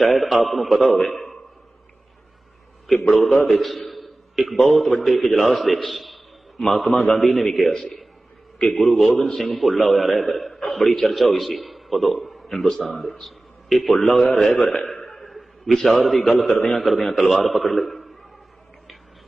ਸ਼ਾਇਦ ਆਪ ਨੂੰ ਪਤਾ ਹੋਵੇ ਕਿ ਬੜੌਦਾ ਵਿੱਚ ਇੱਕ ਬਹੁਤ ਵੱਡੇ ਇਜਲਾਸ ਵਿੱਚ ਮਹਾਤਮਾ ਗਾਂਧੀ ਨੇ ਵੀ ਕਿਹਾ ਸੀ ਕਿ ਗੁਰੂ ਗੋਬਿੰਦ ਸਿੰਘ ਭੁੱਲਾ ਹੋਇਆ ਰਹਿਬਰ ਬੜੀ ਚਰਚਾ ਹੋਈ ਸੀ ਉਦੋਂ ਹਿੰਦੁਸਤਾਨ ਵਿੱਚ। ਇਹ ਭੁੱਲਾ ਹੋਇਆ ਰਹਿਬਰ ਹੈ। ਵਿਚਾਰ ਦੀ ਗੱਲ ਕਰਦਿਆਂ ਕਰਦਿਆਂ ਤਲਵਾਰ ਪਕੜ ਲਈ।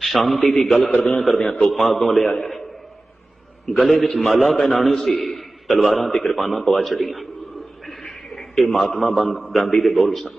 ਸ਼ਾਂਤੀ ਦੀ ਗੱਲ ਕਰਦਿਆਂ ਕਰਦਿਆਂ ਤੋਪਾਂ ਅੱਗੋਂ ਲਿਆ ਗਲੇ ਵਿੱਚ ਮਾਲਾ ਪਹਿਨਾਣੀ ਸੀ, ਤਲਵਾਰਾਂ ਤੇ ਕਿਰਪਾਨਾਂ ਪਵਾ ਛੜੀਆਂ ਇਹ ਮਹਾਤਮਾ ਬੰਦ- ਗਾਂਧੀ ਦੇ ਬੋਲ ਸਨ।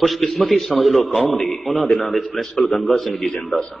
ਖੁਸ਼ਕਿਸਮਤੀ ਸਮਝ ਲਓ ਕੌਮ ਦੀ ਉਹਨਾਂ ਦਿਨਾਂ ਵਿੱਚ ਪ੍ਰਿੰਸੀਪਲ ਗੰਗਾ ਸਿੰਘ ਜੀ ਜ਼ਿੰਦਾ ਸਨ।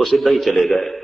ਉਹ ਸਿੱਧਾ ਹੀ ਚਲੇ ਗਏ।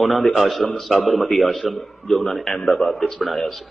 ਉਹਨਾਂ ਦੇ ਆਸ਼ਰਮ ਸਾਬਰਮਤੀ ਆਸ਼ਰਮ ਜੋ ਉਹਨਾਂ ਨੇ ਅਹਿਮਦਾਬਾਦ ਵਿੱਚ ਬਣਾਇਆ ਸੀ।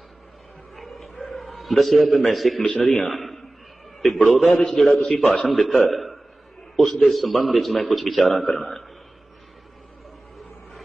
ਦੱਸਿਆ ਕਿ ਮੈਂ ਸਿੱਖ ਮਿਸ਼ਨਰੀ ਹਾਂ ਤੇ ਬੜੌਦਾ ਵਿੱਚ ਜਿਹੜਾ ਤੁਸੀਂ ਭਾਸ਼ਣ ਦਿੱਤਾ ਹੈ, ਉਸ ਦੇ ਸੰਬੰਧ ਵਿੱਚ ਮੈਂ ਕੁਝ ਵਿਚਾਰਾਂ ਕਰਨਾ ਹੈ।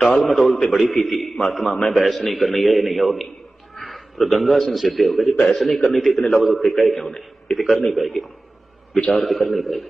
ਟਾਲ ਮਟੋਲ ਤੇ ਬੜੀ ਕੀਤੀ ਮਹਾਤਮਾ ਮੈਂ ਬਹਿਸ ਨਹੀਂ ਕਰਨੀ ਇਹ ਨਹੀਂ ਉਹ ਨਹੀਂ ਪਰ ਗੰਗਾ ਸਿੰਘ ਸਿੱਧੇ ਹੋ ਗਏ ਜੇ ਬਹਿਸ ਨਹੀਂ ਕਰਨੀ ਤੇ ਇਤਨੇ ਲਫ਼ਜ਼ ਉੱਤੇ ਕਹੇ ਕਿਉਂ ਨੇ? ਇਹ ਤੇ ਕਰਨੀ ਪਏਗੀ ਵਿਚਾਰ ਤੇ ਕਰਨੀ ਪਏ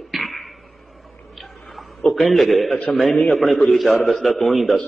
ਉਹ ਕਹਿਣ ਲੱਗੇ, ਅੱਛਾ, ਮੈਂ ਨਹੀਂ, ਆਪਣੇ ਕੁਝ ਵਿਚਾਰ ਦੱਸਦਾ, ਤੂੰ ਹੀ ਦੱਸ।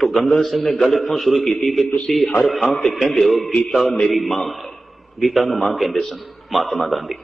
ਤੋ ਗੰਗਾ ਸਿੰਘ ਨੇ ਗੱਲ ਇੱਥੋਂ ਸ਼ੁਰੂ ਕੀਤੀ ਕਿ ਤੁਸੀਂ ਹਰ ਥਾਂ ਤੇ ਕਹਿੰਦੇ ਹੋ, ਗੀਤਾ ਮੇਰੀ ਮਾਂ ਹੈ। ਗੀਤਾ ਨੂੰ ਮਾਂ ਕਹਿੰਦੇ ਸਨ, ਮਹਾਤਮਾ ਗਾਂਧੀ।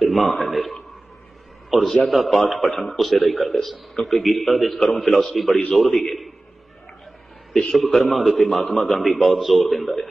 ਫਿਰ ਮਾਂ ਹੈ ਮੇਰੀ। ਔਰ ਜ਼ਿਆਦਾ ਪਾਠ ਪਠਨ ਉਸੇ ਦਾ ਹੀ ਕਰਦੇ ਸਨ, ਕਿਉਂਕਿ ਗੀਤਾ ਦੇ ਕਰਮ ਫਿਲਾਸਫੀ ਬੜੀ ਜ਼ੋਰ ਦੀ ਹੈ। ਤੇ ਸ਼ੁਭ ਕਰਮਾਂ ਦੇ ਉੱਤੇ ਮਹਾਤਮਾ ਗਾਂਧੀ ਬਹੁਤ ਜ਼ੋਰ ਦਿੰਦਾ ਰਿਹਾ।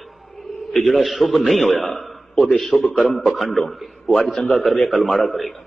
ਤੇ ਜਿਹੜਾ ਸ਼ੁਭ ਨਹੀਂ ਹੋਇਆ ਉਹਦੇ ਸ਼ੁਭ ਕਰਮ ਪਖੰਡ ਹੋਣਗੇ। ਉਹ ਅੱਜ ਚੰਗਾ ਕਰ ਰਿਹਾ ਕੱਲ ਮਾੜਾ ਕਰੇਗਾ।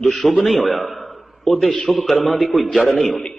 ਜੋ ਸ਼ੁਭ ਨਹੀਂ ਹੋਇਆ, ਉਹਦੇ ਸ਼ੁਭ ਕਰਮਾਂ ਦੀ ਕੋਈ ਜੜ ਨਹੀਂ ਹੁੰਦੀ।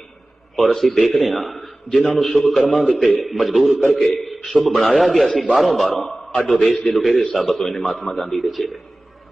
ਔਰ ਅਸੀਂ ਦੇਖਦੇ ਹਾਂ, ਜਿਨ੍ਹਾਂ ਨੂੰ ਸ਼ੁਭ ਕਰਮਾਂ ਦੇ ਉੱਤੇ ਮਜਬੂਰ ਕਰਕੇ ਸ਼ੁਭ ਬਣਾਇਆ ਗਿਆ ਸੀ ਬਾਹਰੋਂ ਬਾਹਰੋਂ, ਅੱਜ ਉਹ ਦੇਸ਼ ਦੇ ਲੁਟੇਰੇ ਸਾਬਤ ਹੋਏ ਨੇ ਮਹਾਤਮਾ ਗਾਂਧੀ ਦੇ ਚਿਹਰੇ।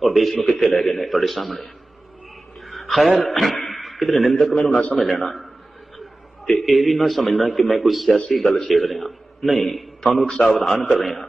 ਔਰ ਦੇਸ਼ ਨੂੰ ਕਿੱਥੇ ਲੈ ਗਏ ਨੇ ਤੁਹਾਡੇ ਸਾਹਮਣੇ? ਖੈਰ, ਕਿਧਰੇ ਨਿੰਦਕ ਮੈਨੂੰ ਨਾ ਸਮਝ ਲੈਣਾ। ਤੇ ਇਹ ਵੀ ਨਾ ਸਮਝਣਾ ਕਿ ਮੈਂ ਕੋਈ ਸਿਆਸੀ ਗੱਲ ਛੇੜ ਰਿਹਾ। ਨਹੀਂ, ਤੁਹਾਨੂੰ ਇੱਕ ਸਾਵਧਾਨ ਕਰ ਰਿਹਾ।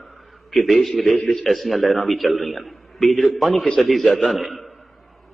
ਕਿ ਦੇਸ਼ ਵਿਦੇਸ਼ ਵਿੱਚ ਐਸੀਆਂ ਲਹਿਰਾਂ ਵੀ ਚੱਲ ਰਹੀਆਂ ਨੇ, ਵੀ ਜਿਹੜੇ 5% ਜ਼ਿਆਦਾ ਨੇ,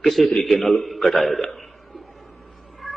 ਕਿਸੇ ਤਰੀਕੇ ਨਾਲ ਘਟਾਇਆ ਜਾ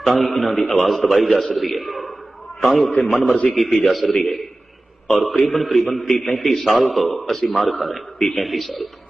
ਤਾਂ ਹੀ ਇਹਨਾਂ ਦੀ ਆਵਾਜ਼ ਦਬਾਈ ਜਾ ਸਕਦੀ ਹੈ, ਤਾਂ ਹੀ ਉੱਥੇ ਮਨਮਰਜ਼ੀ ਕੀਤੀ ਜਾ ਸਕਦੀ ਹੈ। ਔਰ ਕਰੀਬਨ ਕਰੀਬਨ 30 35 ਸਾਲ ਤੋਂ ਅਸੀਂ ਮਾਰ ਖਾ ਰਹੇ 30 35 ਸਾਲ ਤੋਂ।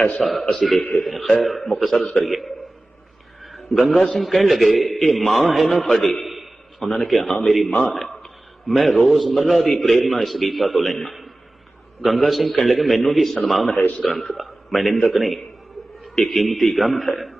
ਐਸਾ ਅਸੀਂ ਦੇਖਦੇ ਹਾਂ। ਖੈਰ ਮੁਖਤਸਰ ਕਰੀਏ। ਗੰਗਾ ਸਿੰਘ ਕਹਿਣ ਲੱਗੇ, ਇਹ ਮਾਂ ਹੈ ਨਾ ਤੁਹਾਡੀ? ਉਹਨਾਂ ਨੇ ਕਿਹਾ, ਹਾਂ, ਮੇਰੀ ਮਾਂ ਹੈ। ਮੈਂ ਰੋਜ਼ਮਰਰਾ ਦੀ ਪ੍ਰੇਰਣਾ ਇਸ ਗੀਤਾ ਤੋਂ ਲੈਣਾ ਗੰਗਾ ਸਿੰਘ ਕਹਿਣ ਲੱਗੇ, ਮੈਨੂੰ ਵੀ ਸਨਮਾਨ ਹੈ ਇਸ ਗ੍ਰੰਥ ਦਾ। ਮੈਂ ਨਿੰਦਕ ਨਹੀਂ। ਇਹ ਕੀਮਤੀ ਗ੍ਰੰਥ ਹੈ।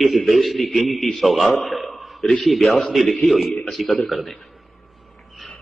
ਇਸ ਦੇਸ਼ ਦੀ ਕੀਮਤੀ ਸੌਗਾਤ ਹੈ। ਰਿਸ਼ੀ ਵਿਆਸ ਦੀ ਲਿਖੀ ਹੋਈ ਹੈ। ਅਸੀਂ ਕਦਰ ਕਰਦੇ ਹਾਂ।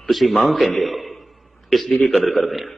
ਤੁਸੀਂ ਮਾਂ ਕਹਿੰਦੇ ਹੋ। ਇਸ ਦੀ ਵੀ ਕਦਰ ਕਰਦੇ ਹਾਂ।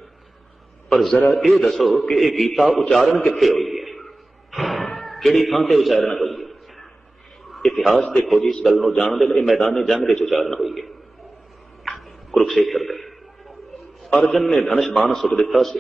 ਪਰ ਜ਼ਰਾ ਇਹ ਦੱਸੋ ਕਿ ਇਹ ਗੀਤਾ ਉਚਾਰਨ ਕਿੱਥੇ ਹੋਈ ਹੈ? ਕਿਹੜੀ ਥਾਂ ਤੇ ਉਚਾਰਨ ਹੋਈ ਹੈ? ਇਤਿਹਾਸ ਦੇ ਖੋਜੀ ਇਸ ਗੱਲ ਨੂੰ ਜਾਣਦੇ ਨੇ ਇਹ ਮੈਦਾਨੇ ਜੰਗ ਦੇ ਵਿੱਚ ਉਚਾਰਨ ਹੋਈ ਹੈ। ਕੁਰੂਕਸ਼ੇਤਰ ਦੇ। ਅਰਜਨ ਨੇ ਧਨਸ਼ ਬਾਣ ਸੁੱਟ ਦਿੱਤਾ ਸੀ।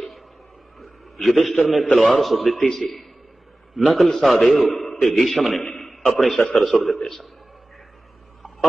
ਯੁਧਿਸ਼ਟਰ ਨੇ ਤਲਵਾਰ ਸੁੱਟ ਦਿੱਤੀ ਸੀ। ਨਕਲ ਸਾਦੇਵ ਤੇ ਭੀਸ਼ਮ ਨੇ ਆਪਣੇ ਸ਼ਸਤਰ ਸੁੱਟ ਦਿੱਤੇ ਸਨ।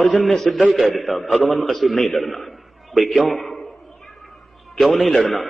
ਅਰਜਨ ਨੇ ਸਿੱਧਾ ਹੀ ਕਹਿ ਦਿੱਤਾ, ਭਗਵਾਨ, ਅਸੀਂ ਨਹੀਂ ਲੜਨਾ। ਬਈ ਕਿਉਂ? ਕਿਉਂ ਨਹੀਂ ਲੜਨਾ?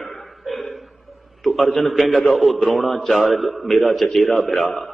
ਤੋ ਅਰਜਨ ਕਹਿਣ ਲੱਗਾ, ਉਹ ਦਰੋਣਾਚਾਰਜ ਮੇਰਾ ਚਚੇਰਾ ਭਰਾ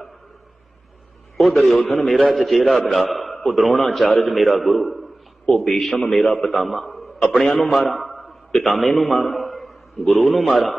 ਉਹ ਦਰਯੋਧਨ ਮੇਰਾ ਚਚੇਰਾ ਭਰਾ ਉਹ ਦਰੋਣਾਚਾਰਜ ਮੇਰਾ ਗੁਰੂ। ਉਹ ਭੀਸ਼ਮ ਮੇਰਾ ਪਿਤਾਮਾ। ਆਪਣਿਆਂ ਨੂੰ ਮਾਰਾਂ। ਪਿਤਾਮੇ ਨੂੰ ਮਾਰਾਂ, ਗੁਰੂ ਨੂੰ ਮਾਰਾਂ,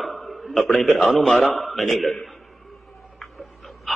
ਆਪਣੇ ਭਰਾ ਨੂੰ ਮਾਰਾਂ, ਮੈਂ ਨਹੀਂ ਲੜਨਾ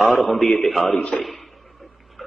ਹਾਰ ਹੁੰਦੀ ਹੈ ਤੇ ਹਾਰ ਹੀ ਸਹੀ।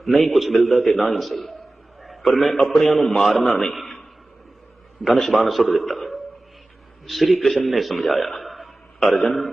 ਨਹੀਂ ਕੁਝ ਮਿਲਦਾ ਤੇ ਨਾ ਹੀ ਸਹੀ। ਪਰ ਮੈਂ ਆਪਣਿਆਂ ਨੂੰ ਮਾਰਨਾ ਨਹੀਂ। ਧਨੁਸ਼ ਸੁੱਟ ਦਿੱਤਾ। ਸ੍ਰੀ ਕ੍ਰਿਸ਼ਨ ਨੇ ਸਮਝਾਇਆ, ਅਰਜਨ,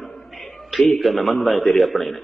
ਠੀਕ ਹੈ, ਮੈਂ ਮੰਨਦਾ ਹਾਂ ਤੇਰੇ ਆਪਣੇ ਨੇ।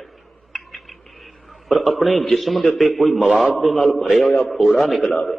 ਪਰ ਆਪਣੇ ਜਿਸਮ ਦੇ ਉੱਤੇ ਕੋਈ ਮਵਾਦ ਦੇ ਨਾਲ ਭਰਿਆ ਹੋਇਆ ਫੋੜਾ ਨਿਕਲ ਆਵੇ।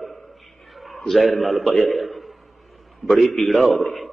ਜ਼ਹਿਰ ਨਾਲ ਭਰਿਆ ਹੋਇਆ। ਬੜੀ ਪੀੜਾ ਹੋਵੇ।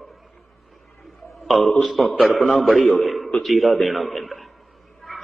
ਔਰ ਉਸ ਤੋਂ ਤੜਪਣਾ ਬੜੀ ਹੋਵੇ ਤਾਂ ਚੀਰਾ ਦੇਣਾ ਪੈਂਦਾ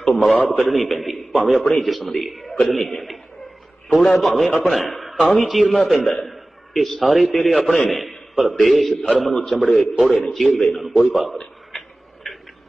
ਉਹ ਮਵਾਦ ਕੱਢਣੀ ਪੈਂਦੀ। ਭਾਵੇਂ ਆਪਣੇ ਜਿਸਮ ਦੀ ਕੱਢਣੀ ਪੈਂਦੀ। ਥੋੜਾ ਭਾਵੇਂ ਆਪਣਾ ਤਾਂ ਵੀ ਚੀਰਨਾ ਪੈਂਦਾ ਇਹ ਸਾਰੇ ਤੇਰੇ ਆਪਣੇ ਨੇ, ਪਰ ਦੇਸ਼ ਧਰਮ ਨੂੰ ਚੰਬੜੇ ਥੋੜੇ ਨੇ, ਚੀਰਦੇ ਇਹਨਾਂ ਨੂੰ ਕੋਈ ਪਾਪ ਨਹੀਂ।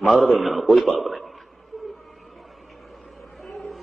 ਮਾਰਦੇ ਇਹਨਾਂ ਨੂੰ ਕੋਈ ਪਾਪ ਨਹੀਂ।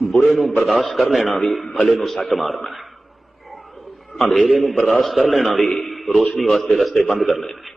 ਬੁਰੇ ਨੂੰ ਬਰਦਾਸ਼ਤ ਕਰ ਲੈਣਾ ਵੀ ਭਲੇ ਨੂੰ ਸੱਟ ਮਾਰਨਾ ਅੰਧੇਰੇ ਨੂੰ ਬਰਦਾਸ਼ਤ ਕਰ ਲੈਣਾ ਵੀ ਰੋਸ਼ਨੀ ਵਾਸਤੇ ਰਸਤੇ ਬੰਦ ਕਰ ਲੈਣੇ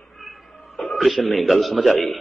ਕ੍ਰਿਸ਼ਨ ਨੇ ਗੱਲ ਸਮਝਾਈ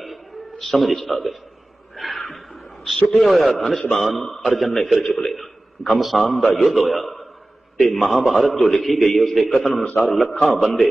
ਸਮਝ ਚ ਆ ਗਏ ਸੁਟਿਆ ਹੋਇਆ ਧਨਸ਼ਬਾਨ ਅਰਜਨ ਨੇ ਫਿਰ ਚੁੱਕ ਲਿਆ ਘਮਸਾਨ ਦਾ ਯੁੱਧ ਹੋਇਆ ਤੇ ਮਹਾਭਾਰਤ ਜੋ ਲਿਖੀ ਗਈ ਹੈ ਉਸ ਦੇ ਕਥਨ ਅਨੁਸਾਰ ਲੱਖਾਂ ਬੰਦੇ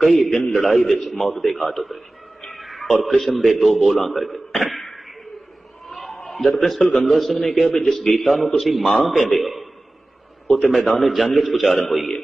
ਕਈ ਦਿਨ ਲੜਾਈ ਵਿੱਚ ਮੌਤ ਦੇ ਘਾਟ ਉਤਰੇ ਔਰ ਕ੍ਰਿਸ਼ਨ ਦੇ ਦੋ ਬੋਲਾਂ ਕਰਕੇ ਜਦ ਪ੍ਰਿੰਸੀਪਲ ਗੰਗਾ ਸਿੰਘ ਨੇ ਕਿਹਾ ਵੀ ਜਿਸ ਗੀਤਾ ਨੂੰ ਤੁਸੀਂ ਮਾਂ ਕਹਿੰਦੇ ਹੋ ਉਹ ਤੇ ਮੈਦਾਨੇ ਜੰਗ ਵਿੱਚ ਉਚਾਰਨ ਹੋਈ ਹੈ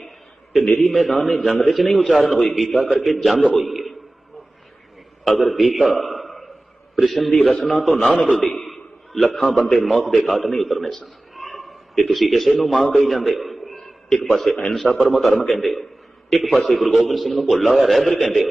ਤੇ ਨਿਰੀ ਮੈਦਾਨੇ ਜੰਗ ਵਿੱਚ ਨਹੀਂ ਉਚਾਰਨ ਹੋਈ ਗੀਤਾ ਕਰਕੇ ਜੰਗ ਹੋਈ ਹੈ ਅਗਰ ਗੀਤਾ ਕ੍ਰਿਸ਼ਨ ਦੀ ਰਚਨਾ ਤੋਂ ਨਾ ਨਿਕਲਦੀ, ਲੱਖਾਂ ਬੰਦੇ ਮੌਤ ਦੇ ਘਾਟ ਨਹੀਂ ਉਤਰਨੇ ਸਨ। ਤੇ ਤੁਸੀਂ ਇਸੇ ਨੂੰ ਮਾਂ ਕਹੀ ਜਾਂਦੇ ਇੱਕ ਪਾਸੇ ਅਹਿੰਸਾ ਪਰਮ ਧਰਮ ਕਹਿੰਦੇ ਇੱਕ ਪਾਸੇ ਗੁਰੂ ਗੋਬਿੰਦ ਸਿੰਘ ਨੂੰ ਭੁੱਲਾ ਹੋਇਆ ਰਹਿਬਰ ਕਹਿੰਦੇ ਹੋ,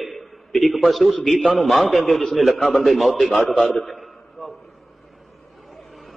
ਤੇ ਇੱਕ ਪਾਸੇ ਉਸ ਗੀਤਾ ਨੂੰ ਮਾਂ ਕਹਿੰਦੇ ਹੋ ਜਿਸ ਨੇ ਲੱਖਾਂ ਬੰਦੇ ਮੌਤ ਦੇ ਘਾਟ ਉਤਾਰ ਦਿੱਤੇ।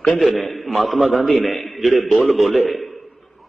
ਕਹਿੰਦੇ ਨੇ, ਮਹਾਤਮਾ ਗਾਂਧੀ ਨੇ ਜਿਹੜੇ ਬੋਲ ਬੋਲੇ,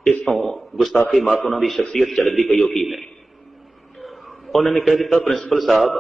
ਇਸ ਤੋਂ ਗੁਸਤਾਖੀ ਮਾਤ ਉਹਨਾਂ ਦੀ ਸ਼ਖਸੀਅਤ ਝਲਕਦੀ ਪਈ ਉਹ ਕੀ ਨੇ? ਉਹਨਾਂ ਨੇ ਕਹਿ ਦਿੱਤਾ, ਪ੍ਰਿੰਸੀਪਲ ਸਾਹਿਬ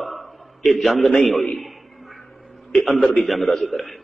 ਇਹ ਜੰਗ ਨਹੀਂ ਹੋਈ। ਇਹ ਅੰਦਰ ਦੀ ਜੰਗ ਦਾ ਜ਼ਿਕਰ ਹੈ।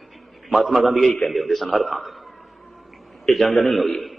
ਮਹਾਤਮਾ ਗਾਂਧੀ ਇਹੀ ਕਹਿੰਦੇ ਹੁੰਦੇ ਸਨ ਹਰ ਥਾਂ ਤੇ। ਇਹ ਜੰਗ ਨਹੀਂ ਹੋਈ।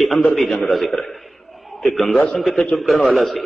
ਇਹ ਅੰਦਰ ਦੀ ਜੰਗ ਦਾ ਜ਼ਿਕਰ ਹੈ। ਤੇ ਗੰਗਾ ਸਿੰਘ ਕਿੱਥੇ ਚੁੱਪ ਕਰਨ ਵਾਲਾ ਸੀ?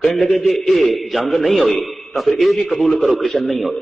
ਕਹਿਣ ਲੱਗੇ, ਜੇ ਇਹ ਜੰਗ ਨਹੀਂ ਹੋਈ, ਤਾਂ ਫਿਰ ਇਹ ਵੀ ਕਬੂਲ ਕਰੋ ਕ੍ਰਿਸ਼ਨ ਨਹੀਂ ਹੋਏ।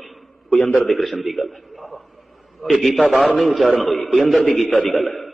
ਕੋਈ ਅੰਦਰ ਦੇ ਕ੍ਰਿਸ਼ਨ ਦੀ ਗੱਲ ਹੈ। ਇਹ ਗੀਤਾ ਬਾਹਰ ਨਹੀਂ ਉਚਾਰਨ ਹੋਈ। ਕੋਈ ਅੰਦਰ ਦੀ ਗੀਤਾ ਦੀ ਗੱਲ ਹੈ।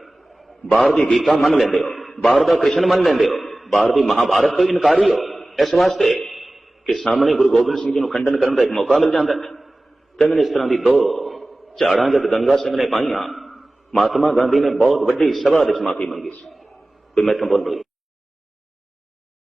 ਬਾਹਰ ਦੀ ਗੀਤਾ ਮੰਨ ਲੈਂਦੇ ਹੋ। ਬਾਹਰ ਦਾ ਕ੍ਰਿਸ਼ਨ ਮੰਨ ਲੈਂਦੇ ਹੋ। ਬਾਹਰ ਦੀ ਮਹਾਭਾਰਤ ਤੋਂ ਇਨਕਾਰੀ ਹੋ। ਇਸ ਵਾਸਤੇ ਕਿ ਸਾਹਮਣੇ ਗੁਰੂ ਗੋਬਿੰਦ ਸਿੰਘ ਜੀ ਨੂੰ ਖੰਡਨ ਕਰਨ ਦਾ ਇੱਕ ਮੌਕਾ ਮਿਲ ਜਾਂਦਾ ਹੈ। ਕਹਿੰਦੇ ਨੇ ਇਸ ਤਰ੍ਹਾਂ ਦੀ ਦੋ ਝਾੜਾਂ ਜਦ ਗੰਗਾ ਸਿੰਘ ਨੇ ਪਾਈਆਂ, ਮਹਾਤਮਾ ਗਾਂਧੀ ਨੇ ਬਹੁਤ ਵੱਡੀ ਸਭਾ ਵਿੱਚ ਮਾਫੀ ਮੰਗੀ ਸੀ। ਕਿ ਮੈਂ ਤਾਂ ਬੋਲ ਰਹੀ